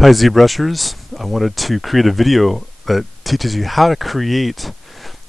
Hi ZBrushers. I wanted to create a video that teaches you how to create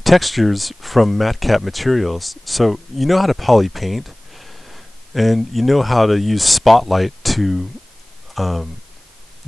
textures from matcap materials. So you know how to poly paint and you know how to use Spotlight to um,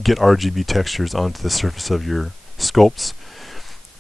get RGB textures onto the surface of your sculpts.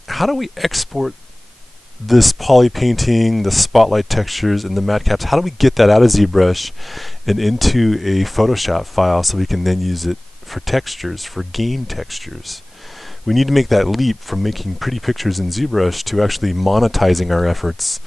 How do we export this poly painting, the spotlight textures, and the matcaps, how do we get that out of ZBrush and into a Photoshop file so we can then use it for textures, for game textures? We need to make that leap from making pretty pictures in ZBrush to actually monetizing our efforts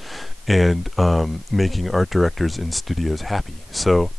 and um, making art directors in studios happy. So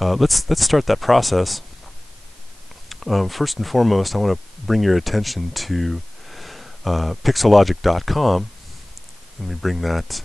uh, let's let's start that process. Um, first and foremost, I want to bring your attention to uh, pixologic.com let me bring that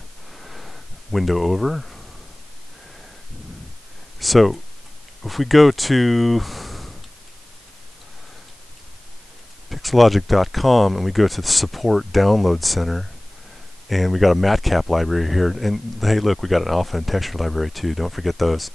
window over. So if we go to pixologic.com and we go to the support download center and we got a matcap library here and hey look we got an alpha and texture library too don't forget those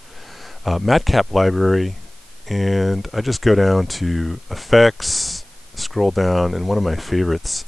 uh, matcap library and I just go down to effects scroll down and one of my favorites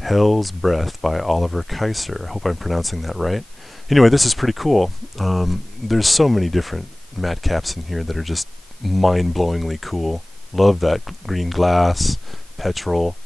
Hell's Breath by Oliver Kaiser. I hope I'm pronouncing that right. Anyway, this is pretty cool. Um, there's so many different matcaps in here that are just mind-blowingly cool. Love that green glass, petrol.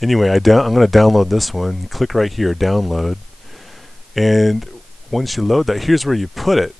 Anyway, I I'm going to download this one. click right here, download. And once you load that, here's where you put it.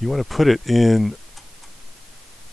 You want to put it in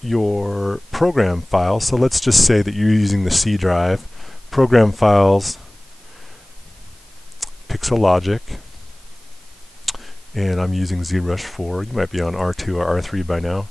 your program file. So let's just say that you're using the C drive program files, Pixologic, and I'm using ZBrush 4. You might be on R2 or R3 by now.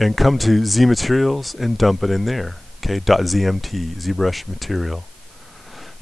And come to Z Materials and dump it in there. Okay, .zmt, ZBrush material.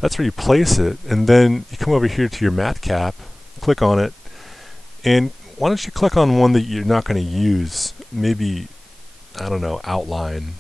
That's where you place it, and then you come over here to your matcap, click on it, and why don't you click on one that you're not going to use? Maybe, I don't know, outline,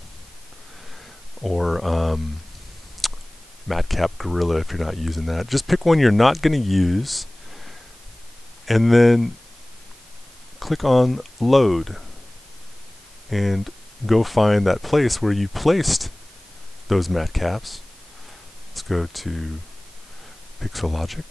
or um, Matcap Gorilla if you're not using that. Just pick one you're not going to use and then click on load and go find that place where you placed those matcaps. Let's go to Pixologic,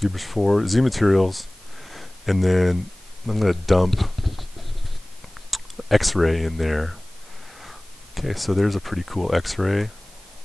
ZBrush 4, Z Materials, and then I'm going to dump X-Ray in there Okay, so there's a pretty cool X-ray.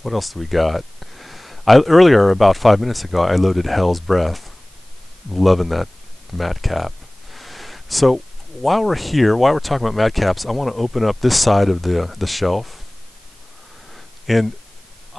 What else do we got? I earlier, about five minutes ago, I loaded Hell's Breath. Loving that matcap. So while we're here, while we're talking about matcaps, I want to open up this side of the the shelf. And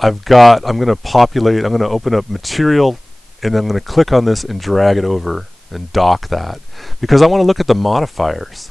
I've got, I'm going to populate, I'm going to open up material, and I'm going to click on this and drag it over and dock that. Because I want to look at the modifiers.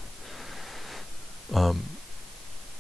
Um,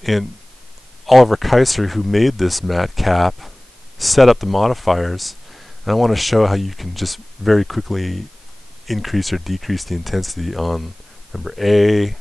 and Oliver Kaiser, who made this matcap, set up the modifiers. And I want to show how you can just very quickly increase or decrease the intensity on number A,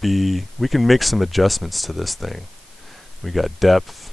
B. We can make some adjustments to this thing. We got depth.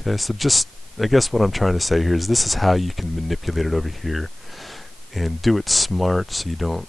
Okay, so just, I guess what I'm trying to say here is this is how you can manipulate it over here and do it smart so you don't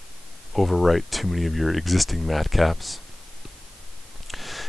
overwrite too many of your existing matcaps.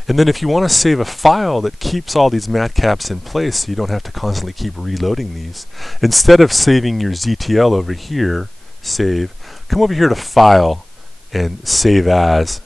And then if you want to save a file that keeps all these matcaps in place so you don't have to constantly keep reloading these, instead of saving your ZTL over here, save, come over here to File and Save As.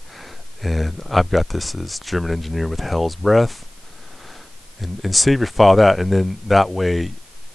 And I've got this as German Engineer with Hell's Breath. And, and save your file that, and then that way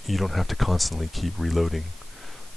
you don't have to constantly keep reloading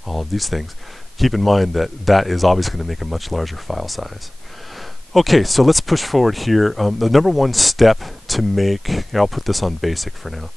all of these things keep in mind that that is obviously going to make a much larger file size. Okay, so let's push forward here. Um, the number one step to make, I'll put this on basic for now.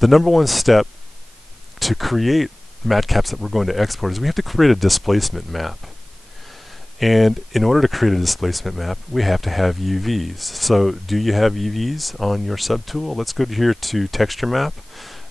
The number one step to create matcaps that we're going to export is we have to create a displacement map. And in order to create a displacement map, we have to have UVs. So do you have UVs on your subtool? Let's go here to texture map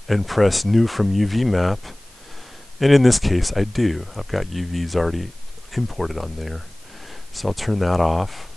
and press new from UV map and in this case, I do. I've got UVs already imported on there. So I'll turn that off.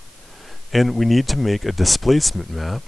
And we need to make a displacement map.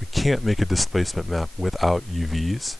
We can't make a displacement map without UVs.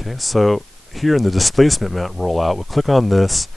Okay, so here in the displacement map rollout, we'll click on this,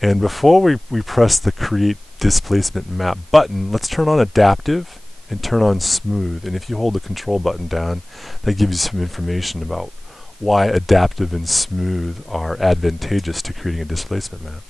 And before we, we press the create displacement map button, let's turn on adaptive and turn on smooth. And if you hold the control button down, that gives you some information about why adaptive and smooth are advantageous to creating a displacement map.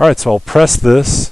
Alright, so I'll press this,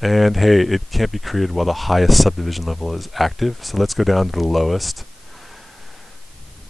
and hey, it can't be created while the highest subdivision level is active, so let's go down to the lowest.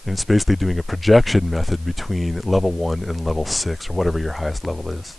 And it's basically doing a projection method between level 1 and level 6, or whatever your highest level is.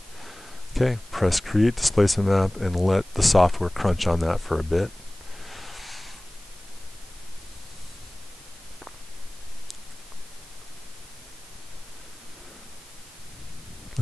Okay, press create displacement map and let the software crunch on that for a bit.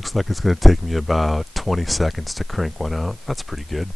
Looks like it's going to take me about 20 seconds to crank one out. That's pretty good.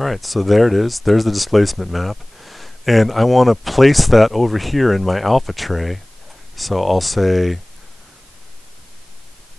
Alright, so there it is. There's the displacement map. And I want to place that over here in my alpha tray. So I'll say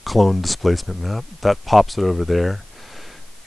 clone displacement map. That pops it over there.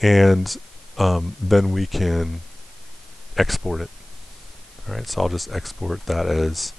And um, then we can export it. Alright, so I'll just export that as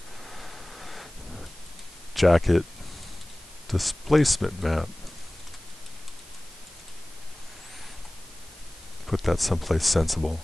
jacket displacement map. Put that someplace sensible.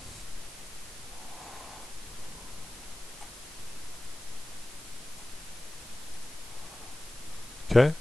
Okay,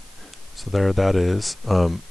so there that is. Um,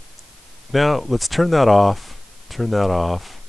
now let's turn that off, turn that off,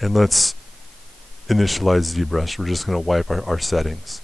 and let's initialize ZBrush. We're just going to wipe our, our settings.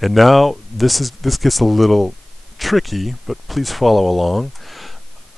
And now this is this gets a little tricky, but please follow along.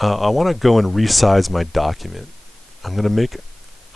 Uh, I want to go and resize my document. I'm going to make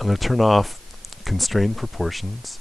I'm going to turn off constrained proportions.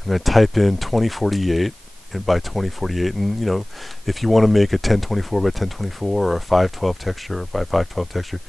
I'm going to type in 2048 and by 2048 and you know if you want to make a 1024 by 1024 or a 512 texture or by 512 texture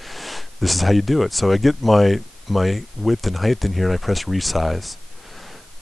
this is how you do it so I get my my width and height in here and I press resize.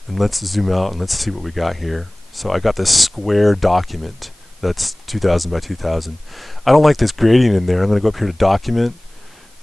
And let's zoom out and let's see what we got here. So I got this square document that's 2000 by 2000. I don't like this gradient in there. I'm going to go up here to document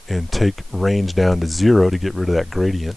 and take range down to zero to get rid of that gradient.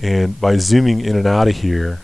And by zooming in and out of here,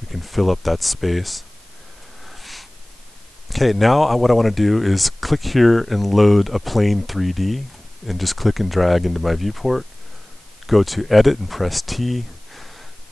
we can fill up that space. Okay, now I, what I want to do is click here and load a plane 3D and just click and drag into my viewport go to edit and press T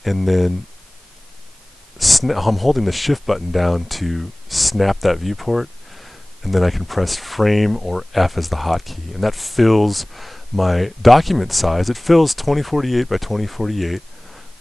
and then I'm holding the shift button down to snap that viewport and then I can press frame or F as the hotkey and that fills my document size. It fills 2048 by 2048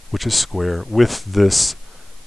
which is square with this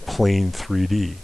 plane 3D.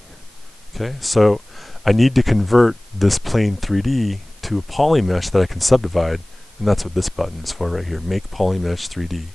Okay, so I need to convert this plane 3D to a poly mesh that I can subdivide and that's what this button is for right here, make polymesh 3D.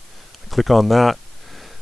Click on that,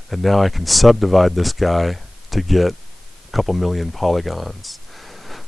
and now I can subdivide this guy to get a couple million polygons.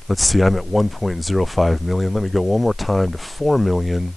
Let's see, I'm at 1.05 million. Let me go one more time to 4 million,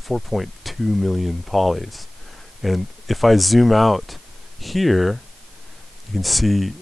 4.2 million polys. And if I zoom out here, you can see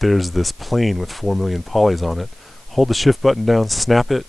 there's this plane with 4 million polys on it. Hold the shift button down, snap it,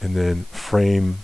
and then frame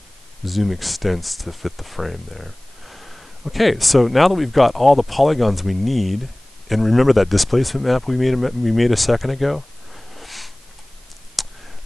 zoom extents to fit the frame there. Okay, so now that we've got all the polygons we need, and remember that displacement map we made a, we made a second ago?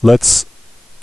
Let's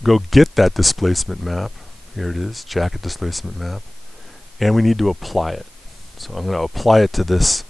go get that displacement map. Here it is, jacket displacement map. And we need to apply it. So I'm going to apply it to this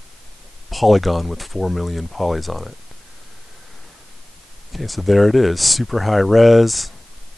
polygon with 4 million polys on it. Okay, so there it is, super high res,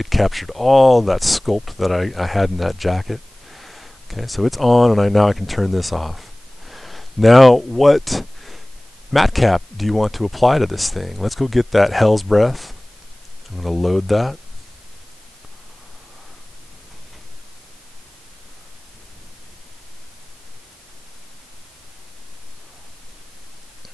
it captured all that sculpt that I, I had in that jacket. Okay, so it's on, and I now I can turn this off. Now, what matcap do you want to apply to this thing? Let's go get that Hell's Breath. I'm going to load that.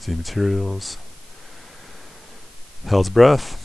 Z materials. Hell's Breath.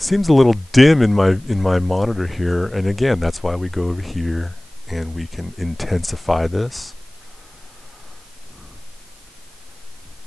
Seems a little dim in my in my monitor here, and again, that's why we go over here and we can intensify this.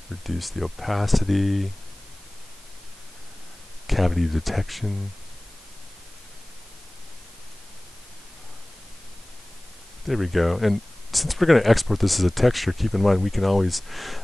Reduce the opacity, cavity detection. There we go. And since we're going to export this as a texture, keep in mind we can always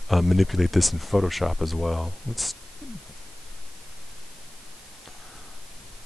uh, manipulate this in Photoshop as well. Let's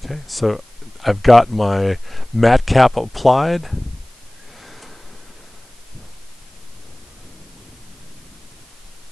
okay, so I've got my matcap applied.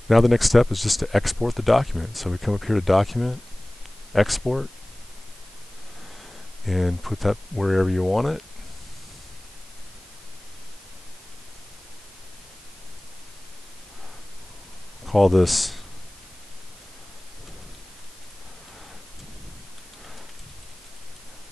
Now the next step is just to export the document. So we come up here to Document, Export, and put that wherever you want it. Call this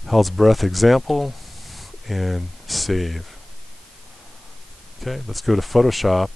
Hell's Breath example and save. Okay, let's go to Photoshop,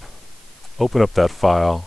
open up that file,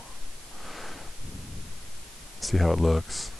see how it looks.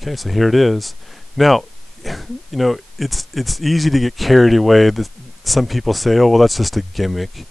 Okay, so here it is. Now, you know, it's it's easy to get carried away. The, some people say, "Oh, well, that's just a gimmick."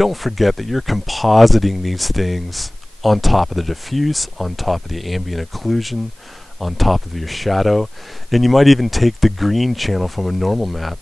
Don't forget that you're compositing these things on top of the diffuse, on top of the ambient occlusion, on top of your shadow, and you might even take the green channel from a normal map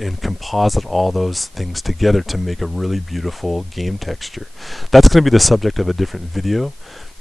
and composite all those things together to make a really beautiful game texture. That's going to be the subject of a different video,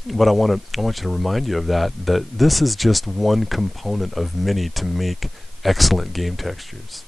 but I want to I want you to remind you of that that this is just one component of many to make excellent game textures.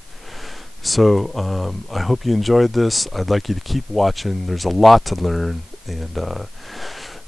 So um, I hope you enjoyed this. I'd like you to keep watching. There's a lot to learn, and uh,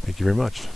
thank you very much.